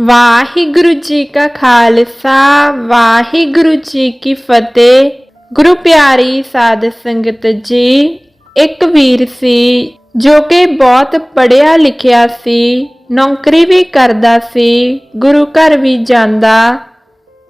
ਵਾਹਿਗੁਰੂ ਜੀ ਕਾ ਖਾਲਸਾ ਵਾਹਿਗੁਰੂ ਜੀ ਕੀ ਫਤਿਹ। ਗੁਰੂ ਪਿਆਰੀ ਸਾਧ ਸੰਗਤ ਜੀ, ਇੱਕ ਵੀਰ ਸੀ ਜੋ ਕਿ ਬਹੁਤ ਪੜ੍ਹਿਆ ਲਿਖਿਆ ਸੀ, ਨੌਕਰੀ ਵੀ ਕਰਦਾ ਸੀ, ਗੁਰੂ ਘਰ ਵੀ ਜਾਂਦਾ।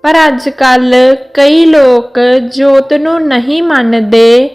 ਪਰ ਅੱਜ ਕੱਲ ਕਈ ਲੋਕ ਜੋਤ ਨੂੰ ਨਹੀਂ ਮੰਨਦੇ।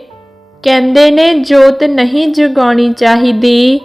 ਕਹਿੰਦੇ ਨੇ ਜੋਤ ਨਹੀਂ ਜਗਾਉਣੀ ਚਾਹੀਦੀ।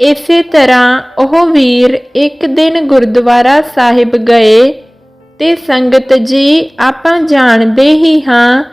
ਇਸੇ ਤਰ੍ਹਾਂ ਉਹ ਵੀਰ ਇੱਕ ਦਿਨ ਗੁਰਦੁਆਰਾ ਸਾਹਿਬ ਗਏ ਤੇ ਸੰਗਤ ਜੀ, ਆਪਾਂ ਜਾਣਦੇ ਹੀ ਹਾਂ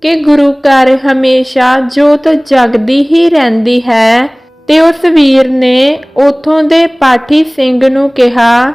ਕਿ ਗੁਰੂ ਘਰ ਹਮੇਸ਼ਾ ਜੋਤ ਜਗਦੀ ਹੀ ਰਹਿੰਦੀ ਹੈ ਤੇ ਉਸ ਵੀਰ ਨੇ ਉਥੋਂ ਦੇ ਪਾਠੀ ਸਿੰਘ ਨੂੰ ਕਿਹਾ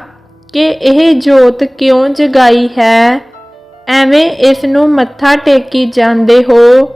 ਕਿ ਇਹ ਜੋਤ ਕਿਉਂ ਜਗਾਈ ਹੈ? ਐਵੇਂ ਇਸ ਨੂੰ ਮੱਥਾ ਟੇਕੀ ਜਾਂਦੇ ਹੋ।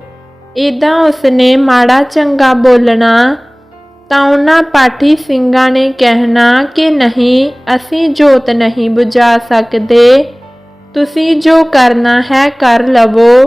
ਇਦਾਂ ਉਸਨੇ ਮਾੜਾ ਚੰਗਾ ਬੋਲਣਾ ਤਾਂ ਉਹਨਾਂ ਪਾਠੀ ਸਿੰਘਾਂ ਨੇ ਕਹਿਣਾ ਕਿ ਨਹੀਂ, ਅਸੀਂ ਜੋਤ ਨਹੀਂ ਬੁਝਾ ਸਕਦੇ। ਤੁਸੀਂ ਜੋ ਕਰਨਾ ਹੈ ਕਰ ਲਵੋ।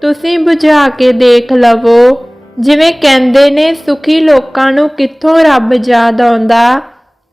ਤੁਸੀਂ ਬੁਝਾ ਕੇ ਦੇਖ ਲਵੋ। ਜਿਵੇਂ ਕਹਿੰਦੇ ਨੇ, ਸੁਖੀ ਲੋਕਾਂ ਨੂੰ ਕਿੱਥੋਂ ਰੱਬ ਯਾਦ ਆਉਂਦਾ?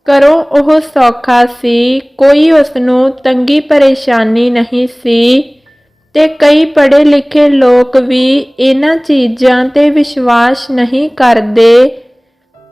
ਕਰੋ ਉਹ ਸੌਖਾ ਸੀ, ਕੋਈ ਉਸ ਨੂੰ ਤੰਗੀ ਪਰੇਸ਼ਾਨੀ ਨਹੀਂ ਸੀ। ਤੇ ਕਈ ਪੜ੍ਹੇ ਲਿਖੇ ਲੋਕ ਵੀ ਇਹਨਾਂ ਚੀਜ਼ਾਂ ਤੇ ਵਿਸ਼ਵਾਸ ਨਹੀਂ ਕਰਦੇ।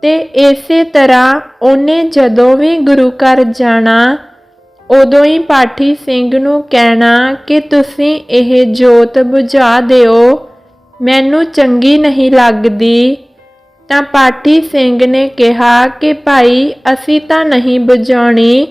ਤੇ ਇਸੇ ਤਰ੍ਹਾਂ ਉਹਨੇ ਜਦੋਂ ਵੀ ਗੁਰੂ ਘਰ ਜਾਣਾ, ਉਦੋਂ ਹੀ ਪਾਠੀ ਸਿੰਘ ਨੂੰ ਕਹਿਣਾ ਕਿ ਤੁਸੀਂ ਇਹ ਜੋਤ ਬੁਝਾ ਦਿਓ, ਮੈਨੂੰ ਚੰਗੀ ਨਹੀਂ ਲੱਗਦੀ। ਤਾਂ ਪਾਠੀ ਸਿੰਘ ਨੇ ਕਿਹਾ ਕਿ ਭਾਈ, ਅਸੀਂ ਤਾਂ ਨਹੀਂ ਬੁਝਾਉਣੀ।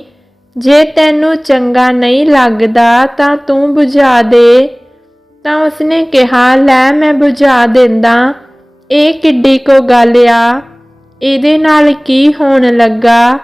ਜੇ ਤੈਨੂੰ ਚੰਗਾ ਨਹੀਂ ਲੱਗਦਾ ਤਾਂ ਤੂੰ ਬੁਝਾ ਦੇ। ਤਾਂ ਉਸਨੇ ਕਿਹਾ, ਲੈ ਮੈਂ ਬੁਝਾ ਦਿੰਦਾ। ਇਹ ਕਿੱਡੀ ਕੋ ਗੱਲ ਆ। ਇਹਦੇ ਨਾਲ ਕੀ ਹੋਣ ਲੱਗਾ?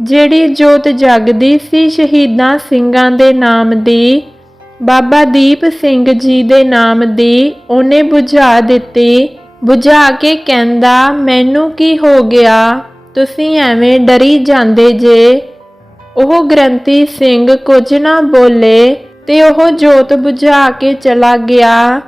ਜਿਹੜੀ ਜੋਤ ਜਗਦੀ ਸੀ ਸ਼ਹੀਦਾਂ ਸਿੰਘਾਂ ਦੇ ਨਾਮ ਦੀ, ਬਾਬਾ ਦੀਪ ਸਿੰਘ ਜੀ ਦੇ ਨਾਮ ਦੀ, ਉਹਨੇ ਬੁਝਾ ਦਿੱਤੀ। ਬੁਝਾ ਕੇ ਕਹਿੰਦਾ, ਮੈਨੂੰ ਕੀ ਹੋ ਗਿਆ? ਤੁਸੀਂ ਐਵੇਂ ਡਰੀ ਜਾਂਦੇ ਜੇ? ਉਹ ਗ੍ਰੰਥੀ ਸਿੰਘ ਕੁਝ ਨਾ ਬੋਲੇ ਤੇ ਉਹ ਜੋਤ ਬੁਝਾ ਕੇ ਚਲਾ ਗਿਆ।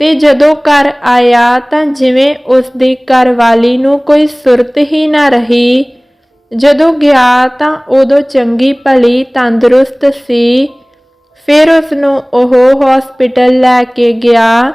ਤੇ ਜਦੋਂ ਘਰ ਆਇਆ ਤਾਂ ਜਿਵੇਂ ਉਸ ਦੀ ਘਰਵਾਲੀ ਨੂੰ ਕੋਈ ਸੁਰਤ ਹੀ ਨਾ ਰਹੀ। ਜਦੋਂ ਗਿਆ ਤਾਂ ਉਦੋਂ ਚੰਗੀ ਭਲੀ ਤੰਦਰੁਸਤ ਸੀ। ਫਿਰ ਉਸ ਨੂੰ ਉਹ ਹਸਪੀਟਲ ਲੈ ਕੇ ਗਿਆ,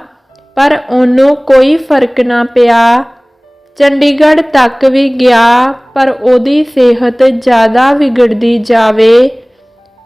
ਪਰ ਉਹਨੂੰ ਕੋਈ ਫ਼ਰਕ ਨਾ ਪਿਆ। ਚੰਡੀਗੜ੍ਹ ਤੱਕ ਵੀ ਗਿਆ, ਪਰ ਉਹਦੀ ਸਿਹਤ ਜ਼ਿਆਦਾ ਵਿਗੜਦੀ ਜਾਵੇ।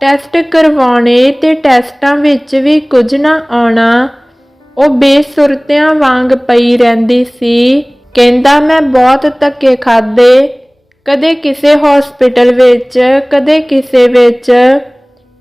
ਟੈਸਟ ਕਰਵਾਉਣੇ ਤੇ ਟੈਸਟਾਂ ਵਿੱਚ ਵੀ ਕੁਝ ਨਾ ਆਉਣਾ। ਉਹ ਬੇਸੁਰਤਿਆਂ ਵਾਂਗ ਪਈ ਰਹਿੰਦੀ ਸੀ। ਕਹਿੰਦਾ, ਮੈਂ ਬਹੁਤ ਧੱਕੇ ਖਾਦੇ ਕਦੇ ਕਿਸੇ ਹਸਪੀਟਲ ਵਿੱਚ, ਕਦੇ ਕਿਸੇ ਵਿੱਚ।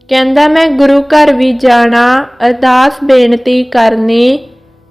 ਕਹਿੰਦਾ, ਮੈਂ ਗੁਰੂ ਘਰ ਵੀ ਜਾਣਾ, ਅਰਦਾਸ ਬੇਨਤੀ ਕਰਨੀ,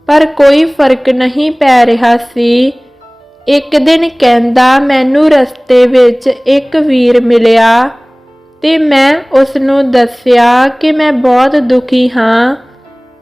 ਪਰ ਕੋਈ ਫ਼ਰਕ ਨਹੀਂ ਪੈ ਰਿਹਾ ਸੀ। ਇੱਕ ਦਿਨ ਕਹਿੰਦਾ, ਮੈਨੂੰ ਰਸਤੇ ਵਿੱਚ ਇੱਕ ਵੀਰ ਮਿਲਿਆ ਤੇ ਮੈਂ ਉਸ ਨੂੰ ਦੱਸਿਆ ਕਿ ਮੈਂ ਬਹੁਤ ਦੁਖੀ ਹਾਂ।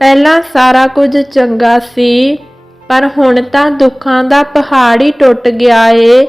ਪਹਿਲਾਂ ਸਾਰਾ ਕੁਝ ਚੰਗਾ ਸੀ, ਪਰ ਹੁਣ ਤਾਂ ਦੁੱਖਾਂ ਦਾ ਪਹਾੜ ਹੀ ਟੁੱਟ ਗਿਆ ਏ।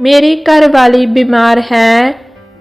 ਮੇਰੀ ਘਰਵਾਲੀ ਬਿਮਾਰ ਹੈ,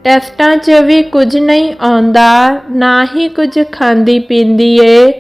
ਟੈਸਟਾਂ 'ਚ ਵੀ ਕੁਝ ਨਹੀਂ ਆਉਂਦਾ, ਨਾ ਹੀ ਕੁਝ ਖਾਂਦੀ ਪੀਂਦੀ ਏ।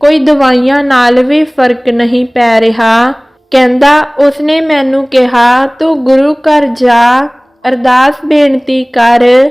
ਕੋਈ ਦਵਾਈਆਂ ਨਾਲ ਵੀ ਫ਼ਰਕ ਨਹੀਂ ਪੈ ਰਿਹਾ। ਕਹਿੰਦਾ, ਉਸਨੇ ਮੈਨੂੰ ਕਿਹਾ, ਤੂੰ ਗੁਰੂ ਘਰ ਜਾ, ਅਰਦਾਸ ਬੇਨਤੀ ਕਰ।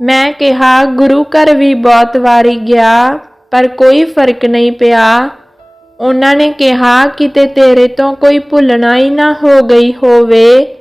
ਮੈਂ ਕਿਹਾ, ਗੁਰੂ ਘਰ ਵੀ ਬਹੁਤ ਵਾਰੀ ਗਿਆ। ਪਰ ਕੋਈ ਫ਼ਰਕ ਨਹੀਂ ਪਿਆ। ਉਹਨਾਂ ਨੇ ਕਿਹਾ, ਕਿਤੇ ਤੇਰੇ ਤੋਂ ਕੋਈ ਭੁੱਲਣਾ ਹੀ ਨਾ ਹੋ ਗਈ ਹੋਵੇ,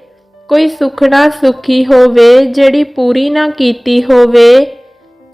ਕੋਈ ਸੁਖਣਾ ਸੁਖੀ ਹੋਵੇ ਜਿਹੜੀ ਪੂਰੀ ਨਾ ਕੀਤੀ ਹੋਵੇ।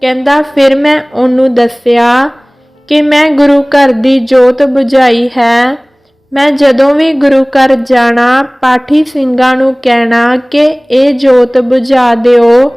ਕਹਿੰਦਾ, ਫਿਰ ਮੈਂ ਉਹਨੂੰ ਦੱਸਿਆ ਕਿ ਮੈਂ ਗੁਰੂ ਘਰ ਦੀ ਜੋਤ ਬੁਝਾਈ ਹੈ। ਮੈਂ ਜਦੋਂ ਵੀ ਗੁਰੂ ਘਰ ਜਾਣਾ, ਪਾਠੀ ਸਿੰਘਾਂ ਨੂੰ ਕਹਿਣਾ ਕਿ ਇਹ ਜੋਤ ਬੁਝਾ ਦਿਓ,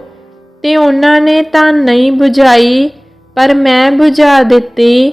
ਤੇ ਉਹਨਾਂ ਨੇ ਤਾਂ ਨਹੀਂ ਬੁਝਾਈ ਪਰ ਮੈਂ ਬੁਝਾ ਦਿੱਤੀ।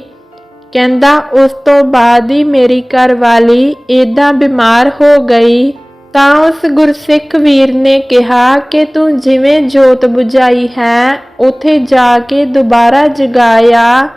ਕਹਿੰਦਾ, ਉਸ ਤੋਂ ਬਾਅਦ ਹੀ ਮੇਰੀ ਘਰਵਾਲੀ ਏਦਾਂ ਬਿਮਾਰ ਹੋ ਗਈ। ਤਾਂ ਉਸ ਗੁਰਸਿੱਖ ਵੀਰ ਨੇ ਕਿਹਾ ਕਿ ਤੂੰ ਜਿਵੇਂ ਜੋਤ ਬੁਝਾਈ ਹੈ, ਉਥੇ ਜਾ ਕੇ ਦੁਬਾਰਾ ਜਗਾਇਆ।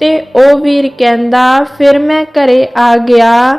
ਤੇ ਉਹ ਵੀਰ ਕਹਿੰਦਾ, ਫਿਰ ਮੈਂ ਘਰੇ ਆ ਗਿਆ।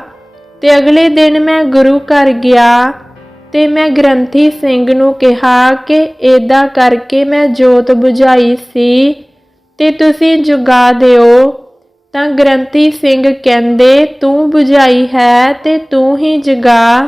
ਤੇ ਅਗਲੇ ਦਿਨ ਮੈਂ ਗੁਰੂ ਘਰ ਗਿਆ। ਤੇ ਮੈਂ ਗ੍ਰੰਥੀ ਸਿੰਘ ਨੂੰ ਕਿਹਾ ਕਿ ਏਦਾਂ ਕਰਕੇ ਮੈਂ ਜੋਤ ਬੁਝਾਈ ਸੀ। ਤੇ ਤੁਸੀਂ ਜੁਗਾ ਦਿਓ। ਤਾਂ ਗ੍ਰੰਥੀ ਸਿੰਘ ਕਹਿੰਦੇ, ਤੂੰ ਬੁਝਾਈ ਹੈ ਤੇ ਤੂੰ ਹੀ ਜਗਾ।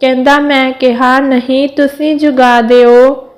ਕਹਿੰਦਾ, ਮੈਂ ਕਿਹਾ, ਨਹੀਂ, ਤੁਸੀਂ ਜੁਗਾ ਦਿਓ।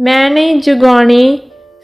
ਮੈਂ ਨਹੀਂ ਜਗਾਉਣੀ।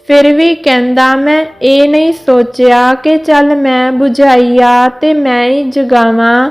ਫਿਰ ਵੀ ਕਹਿੰਦਾ, ਮੈਂ ਇਹ ਨਹੀਂ ਸੋਚਿਆ ਕਿ ਚੱਲ ਮੈਂ 부ਝਾਈ ਆ ਤੇ ਮੈਂ ਹੀ ਜਗਾਵਾਂ।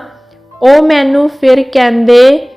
ਉਹ ਮੈਨੂੰ ਫਿਰ ਕਹਿੰਦੇ,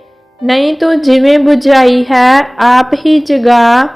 ਨਹੀਂ, ਤੂੰ ਜਿਵੇਂ 부ਝਾਈ ਹੈ, ਆਪ ਹੀ ਜਗਾ।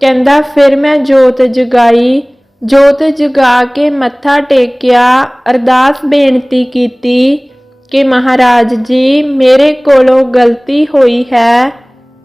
ਕਹਿੰਦਾ, ਫਿਰ ਮੈਂ ਜੋਤ ਜਗਾਈ ਜੋਤ ਜਗਾ ਕੇ ਮੱਥਾ ਟੇਕਿਆ, ਅਰਦਾਸ ਬੇਨਤੀ ਕੀਤੀ ਕਿ ਮਹਾਰਾਜ ਜੀ, ਮੇਰੇ ਕੋਲੋਂ ਗਲਤੀ ਹੋਈ ਹੈ,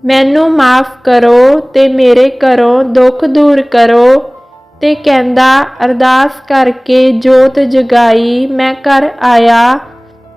ਮੈਨੂੰ ਮਾਫ ਕਰੋ ਤੇ ਮੇਰੇ ਘਰੋਂ ਦੁੱਖ ਦੂਰ ਕਰੋ। ਤੇ ਕਹਿੰਦਾ, ਅਰਦਾਸ ਕਰਕੇ ਜੋਤ ਜਗਾਈ, ਮੈਂ ਘਰ ਆਇਆ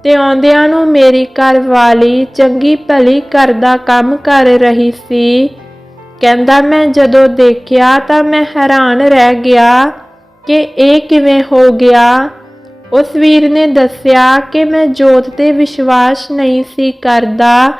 ਤੇ ਆਉਂਦਿਆਂ ਨੂੰ ਮੇਰੀ ਘਰ ਵਾਲੀ ਚੰਗੀ ਭਲੀ ਘਰ ਦਾ ਕੰਮ ਕਰ ਰਹੀ ਸੀ। ਕਹਿੰਦਾ, ਮੈਂ ਜਦੋਂ ਦੇਖਿਆ ਤਾਂ ਮੈਂ ਹੈਰਾਨ ਰਹਿ ਗਿਆ ਕਿ ਇਹ ਕਿਵੇਂ ਹੋ ਗਿਆ। ਉਸ ਵੀਰ ਨੇ ਦੱਸਿਆ ਕਿ ਮੈਂ ਜੋਤ ਤੇ ਵਿਸ਼ਵਾਸ ਨਹੀਂ ਸੀ ਕਰਦਾ।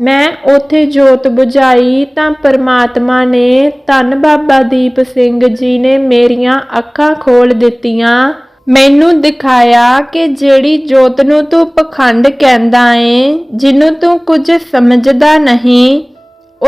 ਮੈਂ ਉੱਥੇ ਜੋਤ ਬੁਝਾਈ ਤਾਂ ਪਰਮਾਤਮਾ ਨੇ ਧੰਨ ਬਾਬਾ ਦੀਪ ਸਿੰਘ ਜੀ ਨੇ ਮੇਰੀਆਂ ਅੱਖਾਂ ਖੋਲ ਦਿੱਤੀਆਂ। ਮੈਨੂੰ ਦਿਖਾਇਆ ਕਿ ਜਿਹੜੀ ਜੋਤ ਨੂੰ ਤੂੰ ਪਖੰਡ ਕਹਿੰਦਾ ਏ, ਜਿਹਨੂੰ ਤੂੰ ਕੁਝ ਸਮਝਦਾ ਨਹੀਂ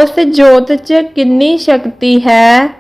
ਉਸ ਜੋਤ 'ਚ ਕਿੰਨੀ ਸ਼ਕਤੀ ਹੈ?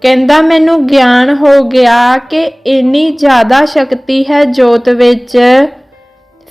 ਕਹਿੰਦਾ, ਮੈਨੂੰ ਗਿਆਨ ਹੋ ਗਿਆ ਕਿ ਇੰਨੀ ਜ਼ਿਆਦਾ ਸ਼ਕਤੀ ਹੈ ਜੋਤ ਵਿੱਚ।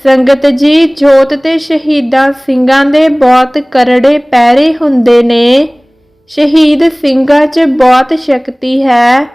ਸੰਗਤ ਜੀ, ਜੋਤ ਤੇ ਸ਼ਹੀਦਾਂ ਸਿੰਘਾਂ ਦੇ ਬਹੁਤ ਕਰੜੇ ਪਹਿਰੇ ਹੁੰਦੇ ਨੇ। ਸ਼ਹੀਦ ਸਿੰਘਾਂ 'ਚ ਬਹੁਤ ਸ਼ਕਤੀ ਹੈ।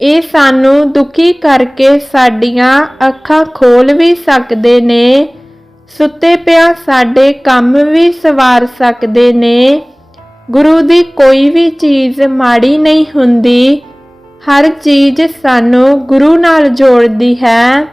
ਇਹ ਸਾਨੂੰ ਦੁਖੀ ਕਰਕੇ ਸਾਡੀਆਂ ਅੱਖਾਂ ਖੋਲ ਵੀ ਸਕਦੇ ਨੇ, ਸੁੱਤੇ ਪਿਆ ਸਾਡੇ ਕੰਮ ਵੀ ਸਵਾਰ ਸਕਦੇ ਨੇ। ਗੁਰੂ ਦੀ ਕੋਈ ਵੀ ਚੀਜ਼ ਮਾੜੀ ਨਹੀਂ ਹੁੰਦੀ। ਹਰ ਚੀਜ਼ ਸਾਨੂੰ ਗੁਰੂ ਨਾਲ ਜੋੜਦੀ ਹੈ।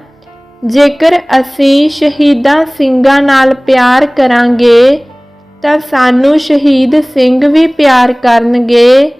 ਜੇਕਰ ਅਸੀਂ ਸ਼ਹੀਦਾਂ ਸਿੰਘਾਂ ਨਾਲ ਪਿਆਰ ਕਰਾਂਗੇ, ਤਾਂ ਸਾਨੂੰ ਸ਼ਹੀਦ ਸਿੰਘ ਵੀ ਪਿਆਰ ਕਰਨਗੇ।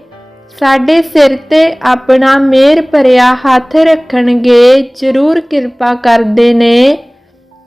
ਸਾਡੇ ਸਿਰ ਤੇ ਆਪਣਾ ਮਿਹਰ ਭਰਿਆ ਹੱਥ ਰੱਖਣਗੇ, ਜ਼ਰੂਰ ਕਿਰਪਾ ਕਰਦੇ ਨੇ।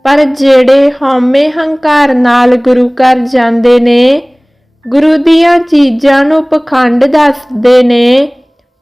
ਪਰ ਜਿਹੜੇ ਹਉਮੈ ਹੰਕਾਰ ਨਾਲ ਗੁਰੂ ਘਰ ਜਾਂਦੇ ਨੇ ਗੁਰੂ ਦੀਆਂ ਚੀਜ਼ਾਂ ਨੂੰ ਪਖੰਡ ਦੱਸਦੇ ਨੇ,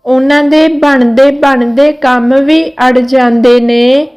ਉਹਨਾਂ ਦੇ ਬਣਦੇ ਬਣਦੇ ਕੰਮ ਵੀ ਅੜ ਜਾਂਦੇ ਨੇ,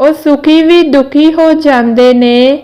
ਉਹ ਸੁਖੀ ਵੀ ਦੁਖੀ ਹੋ ਜਾਂਦੇ ਨੇ,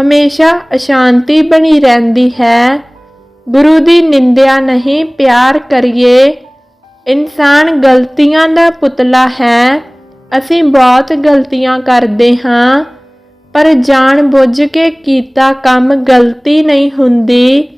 ਹਮੇਸ਼ਾ ਅਸ਼ਾਂਤੀ ਬਣੀ ਰਹਿੰਦੀ ਹੈ। ਗੁਰੂ ਦੀ ਨਿੰਦਿਆ ਨਹੀਂ ਪਿਆਰ ਕਰੀਏ, ਇਨਸਾਨ ਗਲਤੀਆਂ ਦਾ ਪੁਤਲਾ ਹੈ, ਅਸੀਂ ਬਹੁਤ ਗਲਤੀਆਂ ਕਰਦੇ ਹਾਂ, ਪਰ ਜਾਣ ਬੁੱਝ ਕੇ ਕੀਤਾ ਕੰਮ ਗਲਤੀ ਨਹੀਂ ਹੁੰਦੀ।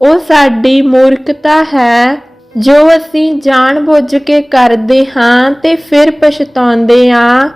ਉਹ ਸਾਡੀ ਮੂਰਖਤਾ ਹੈ। ਜੋ ਅਸੀਂ ਜਾਣ ਬੁੱਝ ਕੇ ਕਰਦੇ ਹਾਂ ਤੇ ਫਿਰ ਪਛਤਾਉਂਦੇ ਹਾਂ।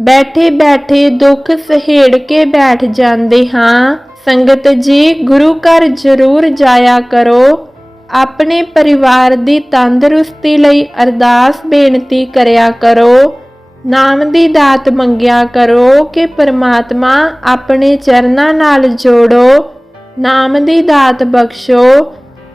ਬੈਠੇ ਬੈਠੇ ਦੁੱਖ ਸਹੇੜ ਕੇ ਬੈਠ ਜਾਂਦੇ ਹਾਂ। ਸੰਗਤ ਜੀ, ਗੁਰੂ ਘਰ ਜ਼ਰੂਰ ਜਾਇਆ ਕਰੋ। ਆਪਣੇ ਪਰਿਵਾਰ ਦੀ ਤੰਦਰੁਸਤੀ ਲਈ ਅਰਦਾਸ ਬੇਨਤੀ ਕਰਿਆ ਕਰੋ। ਨਾਮ ਦੀ ਦਾਤ ਮੰਗਿਆ ਕਰੋ ਕਿ ਪਰਮਾਤਮਾ ਆਪਣੇ ਚਰਨਾਂ ਨਾਲ ਜੋੜੋ। ਨਾਮ ਦੀ ਦਾਤ ਬਖਸ਼ੋ,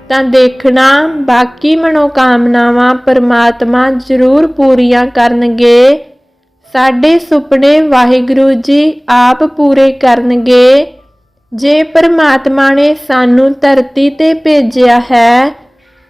ਤਾਂ ਦੇਖਣਾ ਬਾਕੀ ਮਨੋਕਾਮਨਾਵਾਂ ਪਰਮਾਤਮਾ ਜ਼ਰੂਰ ਪੂਰੀਆਂ ਕਰਨਗੇ। ਸਾਡੇ ਸੁਪਨੇ ਵਾਹਿਗੁਰੂ ਜੀ ਆਪ ਪੂਰੇ ਕਰਨਗੇ। ਜੇ ਪਰਮਾਤਮਾ ਨੇ ਸਾਨੂੰ ਧਰਤੀ ਤੇ ਭੇਜਿਆ ਹੈ,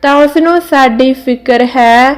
ਤਾਂ ਉਸ ਨੂੰ ਸਾਡੀ ਫਿਕਰ ਹੈ।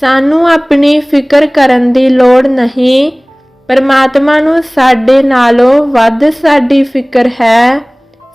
ਸਾਨੂੰ ਆਪਣੀ ਫਿਕਰ ਕਰਨ ਦੀ ਲੋੜ ਨਹੀਂ। ਪਰਮਾਤਮਾ ਨੂੰ ਸਾਡੇ ਨਾਲੋਂ ਵੱਧ ਸਾਡੀ ਫਿਕਰ ਹੈ।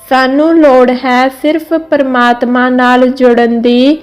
ਸਾਨੂੰ ਲੋੜ ਹੈ ਸਿਰਫ ਪਰਮਾਤਮਾ ਨਾਲ ਜੁੜਨ ਦੀ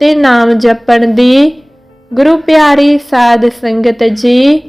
ਤੇ ਨਾਮ ਜਪਣ ਦੀ। ਗੁਰੂ ਪਿਆਰੀ ਸਾਧ ਸੰਗਤ ਜੀ,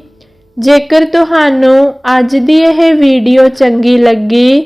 ਜੇਕਰ ਤੁਹਾਨੂੰ ਅੱਜ ਦੀ ਇਹ ਵੀਡੀਓ ਚੰਗੀ ਲੱਗੀ,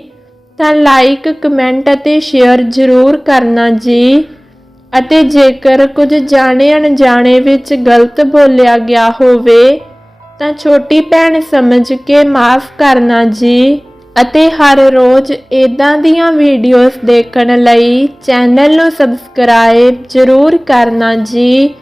ਤਾਂ ਲਾਈਕ ਕਮੈਂਟ ਅਤੇ ਸ਼ੇਅਰ ਜ਼ਰੂਰ ਕਰਨਾ ਜੀ। ਅਤੇ ਜੇਕਰ ਕੁਝ ਜਾਣੇ ਅਣਜਾਣੇ ਵਿੱਚ ਗਲਤ ਬੋਲਿਆ ਗਿਆ ਹੋਵੇ, ਤਾਂ ਛੋਟੀ ਭੈਣ ਸਮਝ ਕੇ ਮਾਫ ਕਰਨਾ ਜੀ। ਅਤੇ ਹਰ ਰੋਜ਼ ਇਦਾਂ ਦੀਆਂ ਵੀਡੀਓਜ਼ ਦੇਖਣ ਲਈ ਚੈਨਲ ਨੂੰ ਸਬਸਕ੍ਰਾਈਬ ਜ਼ਰੂਰ ਕਰਨਾ ਜੀ।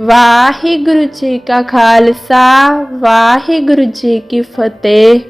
ਵਾਹਿਗੁਰੂ ਜੀ ਕਾ ਖਾਲਸਾ, ਵਾਹਿਗੁਰੂ ਜੀ ਕੀ ਫਤਿਹ।